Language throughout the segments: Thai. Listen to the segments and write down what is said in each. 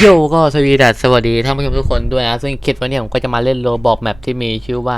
โยก็สวีดัสสวัสดีท่านผู้ชมทุกคนด้วยนะซึ่งคลิปวันนี้ผมก็จะมาเล่นโรบอกแมปที่มีชื่อว่า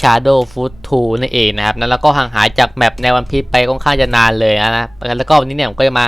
Shadow Food 2นั่นเองนะครับแล้วก็ห่างหายจากแมปในวันพีไปค่อนข้างจะนานเลยนะแล้วก็วันนี้เนี่ยผมก็จะมา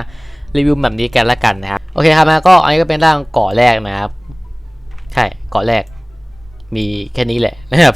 รีวิวแบบนี้กันละกันนะครับโอเคครับนะก็อันนี้ก็เป็นร่างเกาะแรกนะครับใช่เกาะแรก มีแค่นี้แหละนะครับ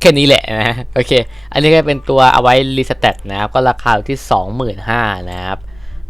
แค่นี้แหละนะโอเค อันนี้ก็เป็นตัวเอาไว้รีสเตตนะครับก็ราคาอยู่ที่ 25,000นะครับ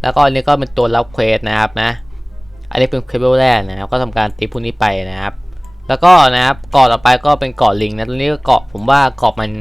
แล้วก็อันนี้ก็เป็นตัวรับเควสนะครับนะ อันนี้เป็นเคเบิลแรกนะครับ ก็ทำการตีพวกนี้ไปนะครับ แล้วก็นะครับเกาะต่อไปก็เป็นเกาะลิงนะตรงนี้ก็เกาะผมว่าเกาะมัน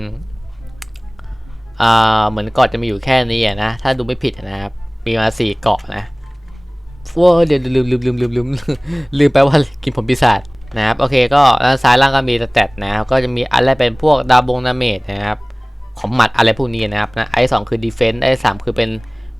อ่าเหมือนเกาะจะมีอยู่แค่นี้นะ ถ้าดูไม่ผิดนะครับ มีมาสี่เกาะนะว้าเดี๋ยวลืมลืมลืมลืมลืมลืมไปว่ากินผลปีศาจนะครับ โอเคก็ด้านซ้ายล่างก็มีสเตตนะครับ ก็จะมีอะไรเป็นพวกดาบงนาเมจนะครับของหมัดอะไรพวกนี้นะครับนะไอ้สองคือดีเฟนต์ไอ้สามคือเป็น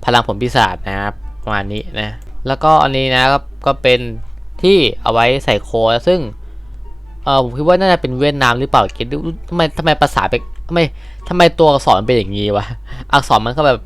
พลังผลปีศาจนะครับประมาณนี้นะ แล้วก็อันนี้นะครับก็เป็นที่เอาไว้ใส่โค้ดซึ่งเออผมคิดว่าน่าจะเป็นเวียดนามหรือเปล่าคิดดูทำไมทำไมภาษาเป็นทำไมทำไมตัวอักษรมันเป็นอย่างนี้วะอักษรมันก็แบบ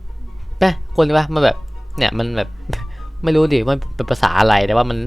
แม่คนว่ามันแบบเนี่ยมันแบบไม่รู้ดิมันเป็นภาษาอะไรแต่ว่ามัน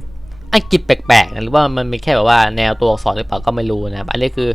อังกฤษแปลกๆนะหรือว่ามันมีแค่แบบว่าแนวตัวอักษรหรือเปล่าก็ไม่รู้นะครับอันนี้คือ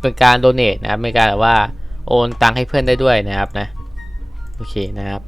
เป็นการโดเนทนะครับเป็นการแบบว่าโอนตังค์ให้เพื่อนได้ด้วยนะครับนะโอเคนะครับ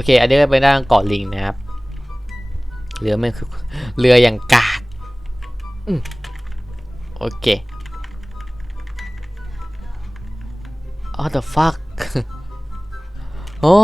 อเค อันนี้ก็เป็นด้านเกาะลิงนะครับ เรือมันคือเรืออย่างกากอืมโอเค oh the fuck โอ้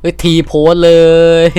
เฮ้ยทีโพสเลย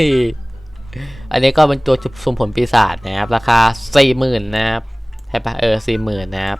อันนี้ก็เป็นตัวจุดสมผลปีศาจนะครับ ราคาสี่หมื่นนะครับใช่ปะเออสี่หมื่นนะครับ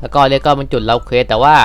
แล้วก็เรียกก็เป็นจุดรับเควสแต่ว่า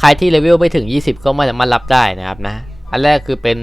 ใครที่เลเวลไม่ถึง 20 ก็ไม่สามารถรับได้นะครับนะ อันแรกคือเป็น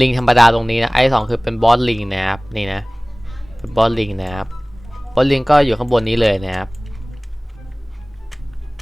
ลิงธรรมดาตรงนี้นะไอ้สองคือเป็นบอสลิงนะครับนี่นะเป็นบอสลิงนะครับบอสลิงก็อยู่ข้างบนนี้เลยนะครับ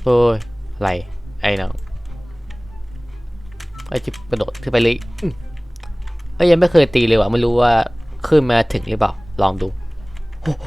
โอ้ยอะไรไอ้น้องไอ้จิบกระโดดขึ้นไปเลยเอ้ยยังไม่เคยตีเลยว่ะไม่รู้ว่าขึ้นมาถึงหรือเปล่าลองดูโอ้โห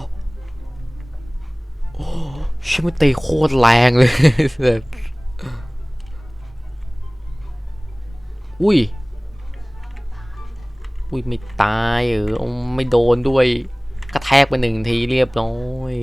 ชิมันตีโคตรแรงเลยอุ้ย อุ้ยไม่ตายเออเอไม่โดนด้วยกระแทกไปหนึ่งทีเรียบร้อย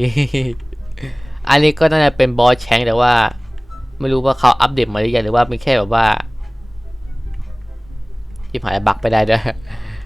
อันนี้ก็น่าจะเป็นบอสแชงแต่ว่า ไม่รู้ว่าเขาอัปเดตมาหรือยังหรือว่าเป็นแค่แบบว่าที่หายบักไปได้ด้วย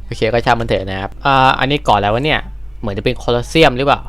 โอเคก็ช่างมันเถอะนะครับอ่าอันนี้ก่อนแล้ววะเนี่ย เหมือนจะเป็นโคลอสเซียมหรือเปล่า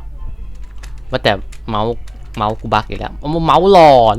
ว่าแต่เมาส์เมาส์กูบักอีกแล้วเอาเมาส์หลอน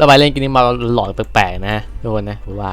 สบายเล่นกินนี้มาหลอนแปลกๆนะทุกคนนะว่า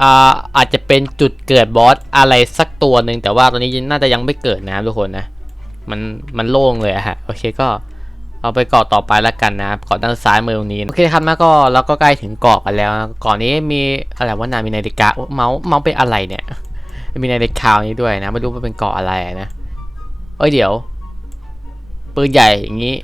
อ่าอาจจะเป็นจุดเกิดบอสอะไรสักตัวหนึ่งแต่ว่าตอนนี้น่าจะยังไม่เกิดนะทุกคนนะมันมันโล่งเลยอะฮะโอเคก็เอาไปเกาะต่อไปแล้วกันนะเกาะด้านซ้ายมือตรงนี้โอเคครับนะก็เราก็ใกล้ถึงเกาะกันแล้วเกาะนี้มีอะไรว่านามีนาฬิกาเมาส์เมาส์เป็นอะไรเนี่ย มีนาฬิกานี้ด้วยนะไม่รู้ว่าเป็นเกาะอะไรนะเอ้ยเดี๋ยวปืนใหญ่อย่างนี้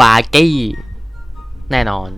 บาร์กี้แน่นอน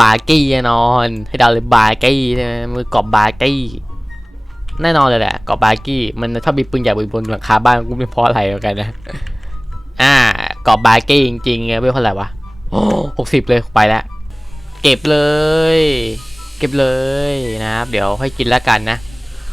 บาร์กี้แน่นอนให้เดาเลยบาร์กี้มือเกาะบาร์กี้แน่นอนเลยแหละเกาะบาร์กี้มันถ้ามีปืนใหญ่บนหลังคาบ้านกูไม่พราะอะไรเหมือนกันนะอ่าเกาะบาร์กี้จริงๆไงไม่เท่าไหร่วะโอ้หกสิบเลยไปแล้วเก็บเลย เก็บเลยนะครับเดี๋ยวให้กินแล้วกันนะ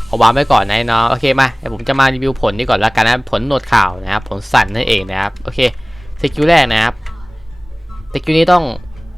เอาวางไว้ก่อนนะไอ้น้องโอเคมาเดี๋ยวผมจะมารีวิวผลนี้ก่อนแล้วกันนะผลหนวดข่าวนะครับผลสั่นนั่นเองนะครับโอเคสกิลแรกนะครับสกิลนี้ต้อง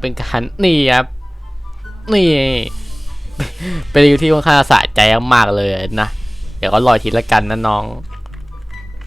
เป็นการนี่ครับนี่เป็นสกิลที่ค่อนข้างสะใจมากๆเลยนะ เดี๋ยวก็รอทีละกันนะน้อง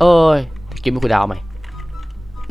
เอ้ยกิลไม่คูดาวน์ใหม่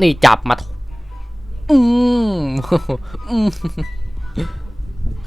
นี่จับมาอืม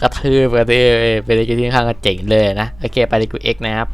กระทืบกระทืบเป็นอะไรที่ค่อนข้างเจ๋งเลยนะโอเคไปในกูเอ็กนะครับ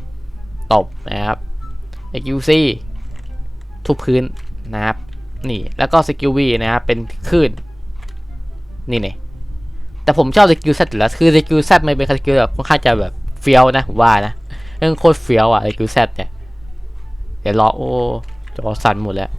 ตบนะครับสกิลซีทุบพื้นนะครับนี่แล้วก็สกิลวีนะครับเป็นคลื่น นี่เนี่ยแต่ผมชอบสกิลแซดอยู่แล้วคือสกิลแซดมันเป็นสกิลแบบค่อนข้างจะแบบเฟี้ยวนะผมว่านะเรื่องโคตรเฟี้ยวอะสกิลแซดเนี่ยเดี๋ยวรอโอ้จอสั่นหมดแล้ว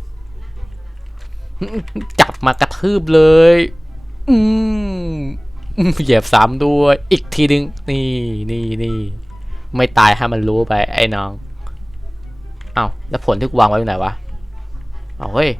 จับมากระทืบเลย อืมเหยียบซ้ำด้วย อีกทีนึง นี่นี่นี่ไม่ตายให้มันรู้ไปไอ้น้อง เอ้าแล้วผลที่กวางไว้อยู่ไหนวะ เอ้าเฮ้ย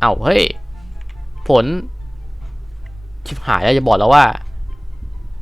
เอ้าเฮ้ย ผล ชิบหายแล้วจะบอกแล้วว่า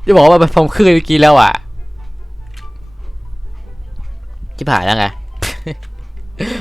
จะบอกว่ามันพอมขึ้นเมื่อกี้แล้วอะชิบหายแล้วไง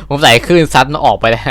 ผมใส่คลื่นซัดมันออกไปแล้ว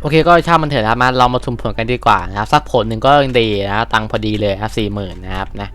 โอเคก็ช่างมันเถอะนะครับมาเรามาทุมผลกันดีกว่านะครับสักผลหนึ่งก็ยังดีนะครับตังพอดีเลยครับสี่หมื่นนะครับนะ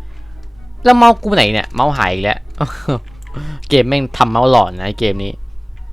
แล้วเมาส์กูไหนเนี่ยเมาส์หายอีกแล้วเกมแม่งทำเมาส์หลอนนะเกมนี้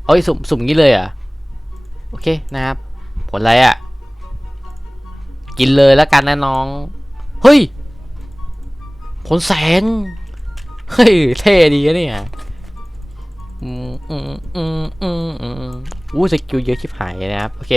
เอ้ยสุ่มสุ่มงี้เลยอะ โอเคนะครับ ผลอะไรอะ กินเลยแล้วกันนะน้อง เฮ้ย ผลแสง เฮ้ย เท่ดีนะเนี่ยอืมอืมอืมอืมอืมอู้สกิลเยอะชิบหายเลยนะครับ โอเค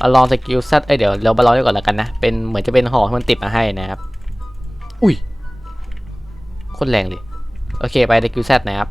มาลองสกิลซัดเอ้ยเดี๋ยวเรามาลองดีก่อนแล้วกันนะ เป็นเหมือนจะเป็นห่อที่มันติดมาให้นะครับ อุ้ยโคตรแรงเลย โอเคไปสกิลแซดนะครับ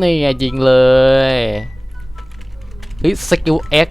นี่ไงยิงเลยเฮ้ยสกิลเอ็ก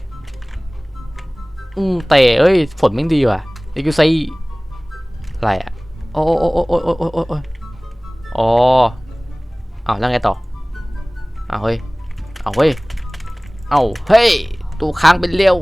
อืมเตะเอ้ยฝนไม่งดีว่ะสกิลไซอะไรอะโอ้โอ้โอ้โอ้โอ้โอ้โอ้โอ้อ๋ออ้าวแล้วไงต่ออ้าวเฮ้ยอ้าวเฮ้ยเอ้าเฮ้ยตัวค้างเป็นเลี้ยว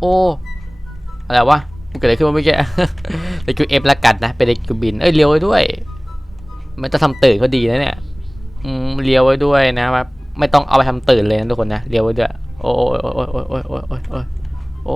โอ้อะไรวะมันเกิดอะไรขึ้นวะเมื่อกี้เด็กคิวเอฟละกันนะเป็นเด็กคิวบินเอ้ยเลี้ยวไว้ด้วย มันจะทำตื่นก็ดีนะเนี่ยอืมเลี้ยวไว้ด้วยนะครับไม่ต้องเอาไปทำตื่นเลยนะทุกคนนะเลี้ยวไว้ด้วยโอ้ยโอ้ยโอ้ยโอ้ยโอ้ยโอ้ย โอ้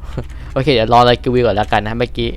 โอ้ยโอเค เดี๋ยวรอสกิวีก่อนแล้วกันนะเมื่อกี้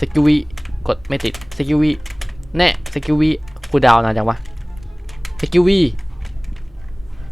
สกิวีกดไม่ติดสกิวีแน่สกิวีคูดาวนานจังวะสกิวี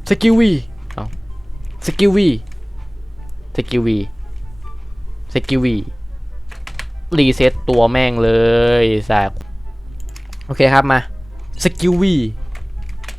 สกิวีเอาสกิวีสกิวีสกิวีรีเซ็ตตัวแม่งเลยสากโอเคครับมาสกิวี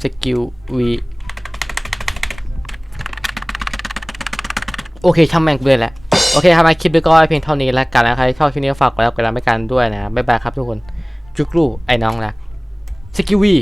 สกิวี โอเคช่างแม่งเลยแหละ โอเคครับมาคลิปนี้ก็เพียงเท่านี้แล้วกันนะใครชอบคลิปนี้ฝากกดไลค์กดติดตามไปกันด้วยนะ บ๊ายบายครับทุกคน จุกลูไอ้น้องนะสกิวี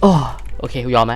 โอ้โอเคยอมไหม